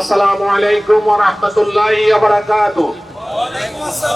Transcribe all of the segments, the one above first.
আসসালামু আলাইকুম ওয়া রাহমাতুল্লাহি ওয়া বারাকাতুহু।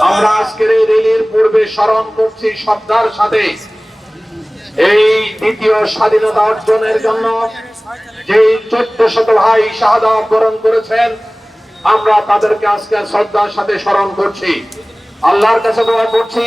আমরা আজকের এই র্যালির পূর্বে স্মরণ করছি শ্রদ্ধার সাথে। এই দ্বিতীয় স্বাধীনতা অর্জনের জন্য যে চোদ্দ শত ভাই শাহাদাত বরণ করেছেন, আমরা তাদেরকে আজকে শ্রদ্ধার সাথে স্মরণ করছি। আল্লাহর কাছে দোয়া করছি,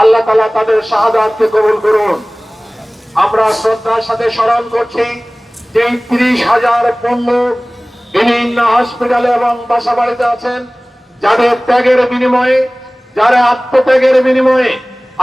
আল্লাহ তাআলা তাদের শাহাদাতকে কবুল করুন। আমরা শ্রদ্ধার সাথে স্মরণ করছি যে ত্রিশ হাজার পণ্য বিভিন্ন হসপিটালে এবং বাসা বাড়িতে আছেন। যাদের ত্যাগের বিনিময়ে, যারা আত্মত্যাগের বিনিময়ে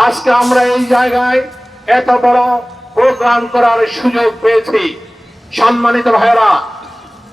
আজকে আমরা এই জায়গায় এত বড় প্রোগ্রাম করার সুযোগ পেয়েছি। সম্মানিত ভাইরা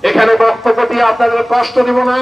এখানে বক্তব্য দিয়ে আপনাদের কষ্ট দিব না।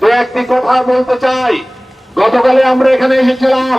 দু একটি কথা বলতে চাই। গতকালে আমরা এখানে এসেছিলাম।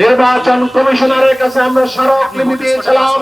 নির্বাচন কমিশনারের কাছে আমরা স্মারকলিপি দিয়েছিলাম।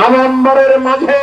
নভেম্বরের মাঝে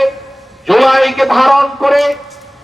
জুলাইকে ধারণ করে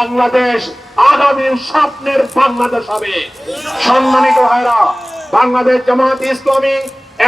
বাংলাদেশ আগামীর স্বপ্নের বাংলাদেশ হবে। সম্মানিত ভাইরা, বাংলাদেশ জামাত ইসলামী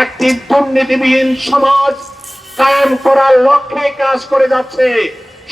একটি দুর্নীতিবিহীন সমাজ কায়েম করার লক্ষ্যে কাজ করে যাচ্ছে।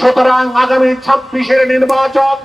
সুতরাং আগামী ছাব্বিশের নির্বাচন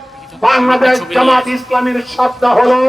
বাংলাদেশ জামাত ইসলামের শব্দ হলো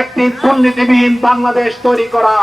একটি দুর্নীতিবিহীন বাংলাদেশ তৈরি করা,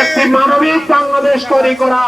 একটি মানবিক বাংলাদেশ তৈরি করা।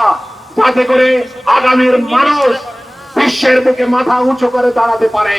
যাতে করে আগামীর মানুষ বিশ্বের বুকে মাথা উঁচু করে দাঁড়াতে পারে।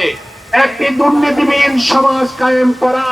একটি দুর্নীতিবিহীন সমাজ কায়েম করা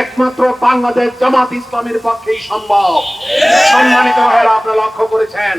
একমাত্র বাংলাদেশ জামাত ইসলামের পক্ষেই সম্ভব। সম্মানিত ভাইয়েরা, আপনারা লক্ষ্য করেছেন,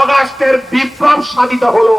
অগাস্টের বিপ্লব সাধিত হলো।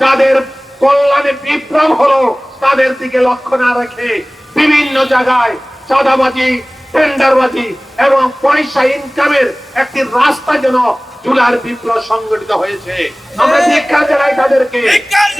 যাদের কল্যাণে বিপ্লব হলো, তাদের দিকে লক্ষ্য না রেখে বিভিন্ন জায়গায় চাঁদাবাজি, টেন্ডারবাজি এবং পয়সা ইনকামের একটি রাস্তা যেন জুলার বিপ্লব সংগঠিত হয়েছে। আমরা শিক্ষা জানাই তাদেরকে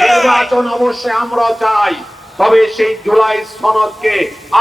নির্বাচন অবশ্যই আমরা চাই। তবে সেই জুলাই সনদকে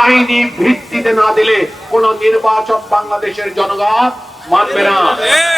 আইনি ভিত্তিতে না দিলে কোন নির্বাচন বাংলাদেশের জনগণ মানবে না।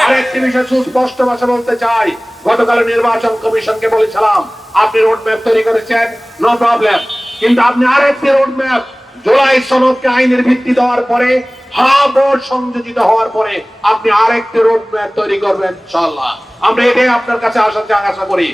আরেকটি বিষয় সুস্পষ্ট ভাষা বলতে চাই গতকাল নির্বাচন কমিশনকে বলেছিলাম আপনি রোড ম্যাপ তৈরি করেছেন নো প্রবলেম কিন্তু আপনি আরেকটি রোড ম্যাপ জুলাই সনদকে আইনের ভিত্তি দেওয়ার পরে হা বোর্ড সংযোজিত হওয়ার পরে আপনি আরেকটি রোড ম্যাপ তৈরি করবেন ইনশাআল্লাহ। আমরা এটাই আপনার কাছে আশা আশা করি।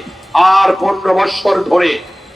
আর পনেরো বছর ধরে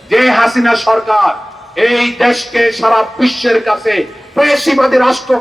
যে হাসিনা সরকার এই দেশকে সারা বিশ্বের কাছে পেশিবাদী রাষ্ট্র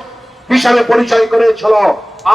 হিসাবে পরিচয় করেছিল।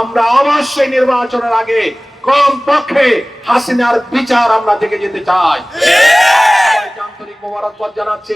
আমরা অবশ্যই নির্বাচনের আগে কম পক্ষে হাসিনার বিচার আমরা দেখে যেতে চাই। জানাচ্ছি।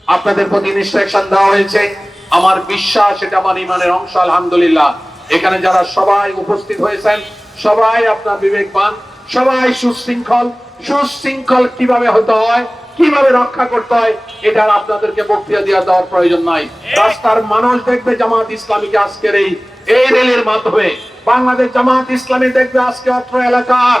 আপনাদের প্রতি ইনস্ট্রাকশন দেওয়া হয়েছে। আমার বিশ্বাস এটা আমার ইমানের অংশ, আলহামদুলিল্লাহ। এখানে যারা সবাই উপস্থিত হয়েছেন, সবাই আপনার বিবেকবান, সবাই সুশৃঙ্খল। সুশৃঙ্খল কীভাবে হতে হয়? কীভাবে রক্ষা করতে হয় এটার আপনাদেরকে বক্তৃতা দেওয়া দেওয়ার প্রয়োজন নাই। রাস্তার মানুষ দেখবে জামাত ইসলামীকে আজকের এই এই রেলের মাধ্যমে। বাংলাদেশ জামাত ইসলামী দেখবে আজকে অত্র এলাকার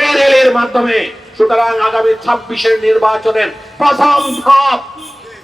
এই রেলের মাধ্যমে। সুতরাং আগামী ছাব্বিশের নির্বাচনের প্রথম ধাপ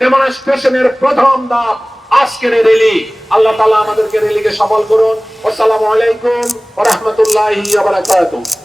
ডেমনস্ট্রেশনের প্রথম ধাপ আজকের এই রেলি আল্লাহ তালা আমাদেরকে রেলিকে সফল করুন। আসসালামু আলাইকুম রাহমাতুল্লাহি